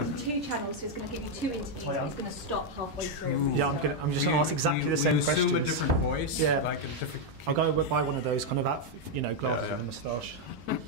on two channels, so it's going to give you two interviews, Oh, yeah. and it's going to stop halfway through. Yeah, I'm gonna. I'm just gonna ask exactly we- the same we assume questions. a different voice, Yeah. like a different. I'll go buy one of those kind of, app, you know, glasses Yeah, yeah. with a moustache. right,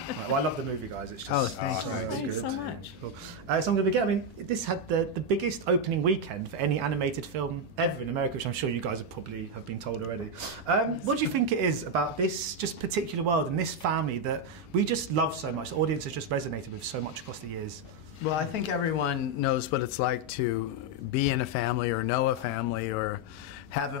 well, I love the movie, guys. It's just Oh, thank so you. Thanks good. so much. Cool. Uh, so I'm going to begin. I mean, this had the, the biggest opening weekend for any animated film ever in America, which I'm sure you guys have probably have been told already. Um, what do you think it is about this just particular world and this family that we just love so much? The audience has just resonated with so much across the years. Well, I think everyone knows what it's like to be in a family or know a family or have a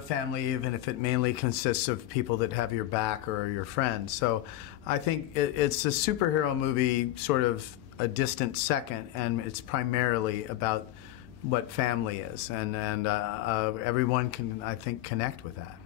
family, even if it mainly consists of people that have your back or your friends. So I think it, it's a superhero movie, sort of a distant second, and it's primarily about what family is. And, and uh, uh, everyone can, I think, connect with that.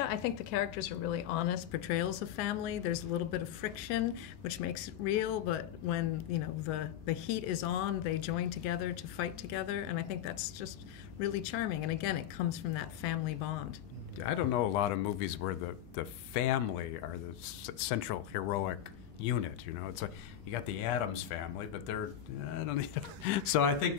Yeah, I think the characters are really honest portrayals of family. There's a little bit of friction, which makes it real, but when you know the the heat is on, they join together to fight together, and I think that's just really charming. And again, it comes from that family bond. I don't know a lot of movies where the, the family are the central heroic unit. You know, it's like you got the Addams family, but they're I don't know. So I think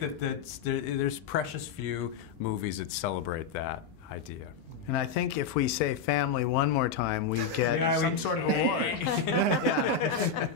that that's, there, there's precious few movies that celebrate that idea. And I think if we say family one more time, we get Yeah, some we- sort of award. yeah.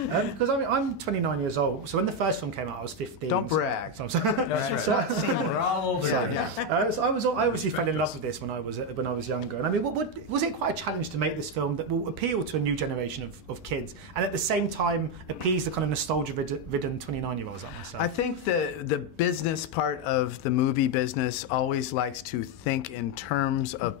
Because I mean, I'm 29 years old, so when the first film came out, I was 15. Don't brag. So, I'm sorry. So- We're all older. Yeah, yeah. Uh, so I was, I obviously fell in love with this when I was when I was younger. And I mean, what, what, was it quite a challenge to make this film that will appeal to a new generation of, of kids, and at the same time appease the kind of nostalgia-ridden 29-year-olds? I think the the business part of the movie business always likes to think in terms of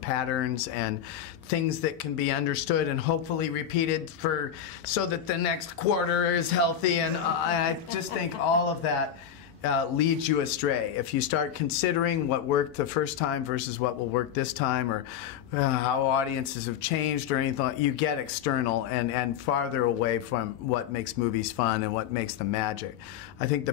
patterns and things that can be understood and hopefully repeated for so that the next quarter is healthy. And I, I just think all of that. Uh, leads you astray. If you start considering what worked the first time versus what will work this time, or uh, how audiences have changed, or anything, you get external and, and farther away from what makes movies fun and what makes them magic. I think the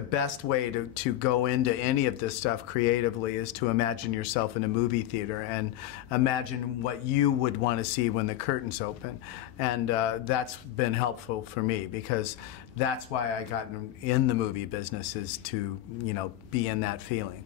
best way to, to go into any of this stuff creatively is to imagine yourself in a movie theater and imagine what you would want to see when the curtains open. And uh, that's been helpful for me because that's why I got in, in the movie business is to, you know, be in that feeling.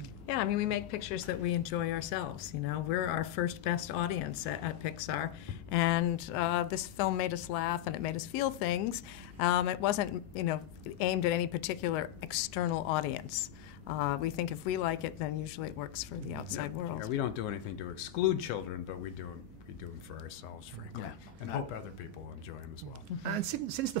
Yeah, I mean, we make pictures that we enjoy ourselves. You know, we're our first best audience at, at Pixar, and uh, this film made us laugh and it made us feel things. Um, it wasn't, you know, aimed at any particular external audience. Uh, we think if we like it, then usually it works for the outside world. Yeah, we don't do anything to exclude children, but we do 'em- we do them for ourselves, frankly, Yeah. and hope other people enjoy them as well. And since, since the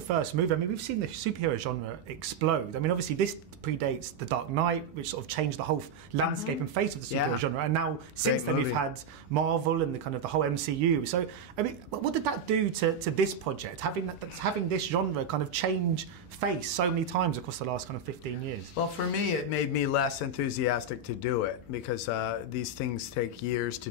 first movie, I mean, we've seen the superhero genre explode. I mean, obviously, this predates The Dark Knight, which sort of changed the whole f- landscape and face of the superhero Yeah. genre. And now, since then, we've had Marvel and the kind of the whole MCU. So, I mean, what what did that do to, to this project? Having that, having this genre kind of change face so many times across the last kind of 15 years. Well, for me, it made me less enthusiastic to do it because uh, these things take years to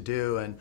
do. And,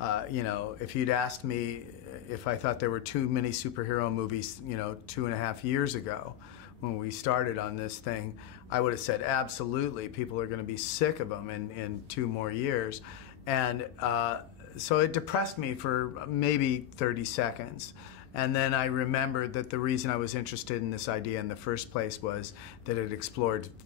uh, you know, if you'd asked me if I thought there were too many superhero movies, you know, two and a half years ago when we started on this thing, I would have said absolutely. People are going to be sick of them in, in two more years. And uh, so it depressed me for maybe 30 seconds. And then I remembered that the reason I was interested in this idea in the first place was that it explored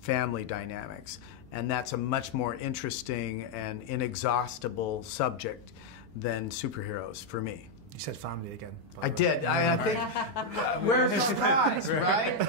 family dynamics. And that's a much more interesting and inexhaustible subject than superheroes for me. You said family again. I way. did. I, I think we're surprised, right?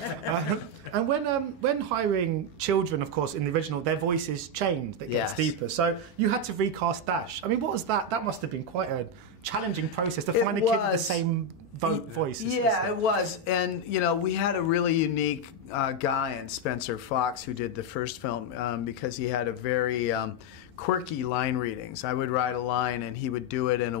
And when um, when hiring children, of course, in the original, their voices changed. It gets Yes. deeper. So you had to recast Dash. I mean, what was that? That must have been quite a challenging process to It find a kid with the same vo- voice. as- Yeah, it was, and you know, we had a really unique uh, guy in Spencer Fox who did the first film um, because he had a very um, quirky line readings. I would write a line, and he would do it in a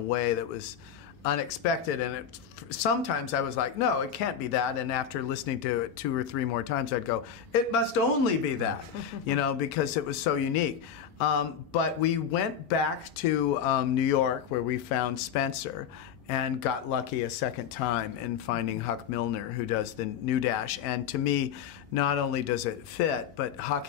way that was unexpected, and it, sometimes I was like, "No, it can't be that." And after listening to it two or three more times, I'd go, "It must only be that," you know, because it was so unique. Um, but we went back to um, New York where we found Spencer and got lucky a second time in finding Huck Milner, who does the new Dash. And to me, not only does it fit, but Huck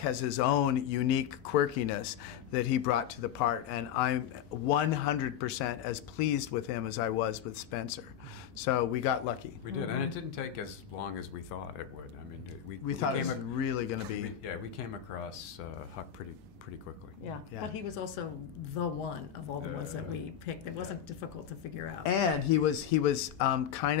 has his own unique quirkiness that he brought to the part. And I'm 100% as pleased with him as I was with Spencer. So we got lucky. We did, and it didn't take as long as we thought it would. I mean, we, We thought it came was ac- really going to be. we- yeah, we came across uh, Huck pretty pretty quickly. Yeah. Yeah. but he was also the one of all the ones that Uh, we picked. It wasn't difficult to figure out. And he was he was um, kind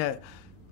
of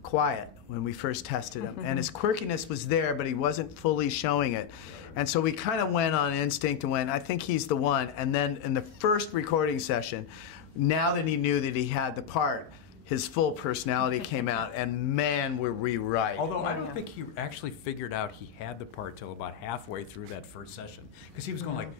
quiet when we first tested him, and his mm-hmm. quirkiness was there, but he wasn't fully showing it. And so we kind of went on instinct and went, I think he's the one. And then in the first recording session, now that he knew that he had the part, his full personality came out, and man, were we right. Although I don't yeah. think he actually figured out he had the part till about halfway through that first session, because he was going like,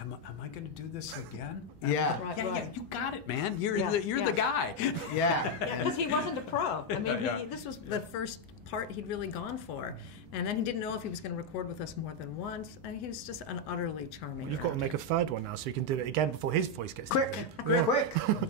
"Am, I- am I going to do this again?" Yeah. Right, yeah, yeah, you got it, man. You're Yeah, the, you're yeah. the guy. Yeah. Yeah, because he wasn't a pro. I mean, Yeah. he, this was the first part he'd really gone for. And then he didn't know if he was going to record with us more than once. And he was just an utterly charming You've got to make a third one now, so you can do it again before his voice gets Quick, Yeah. quick, quick.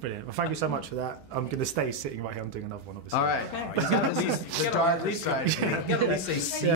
Brilliant. Well, thank you so much for that. I'm going to stay sitting right here. I'm doing another one, obviously. All right. Okay. This is the darker side. You gotta at least say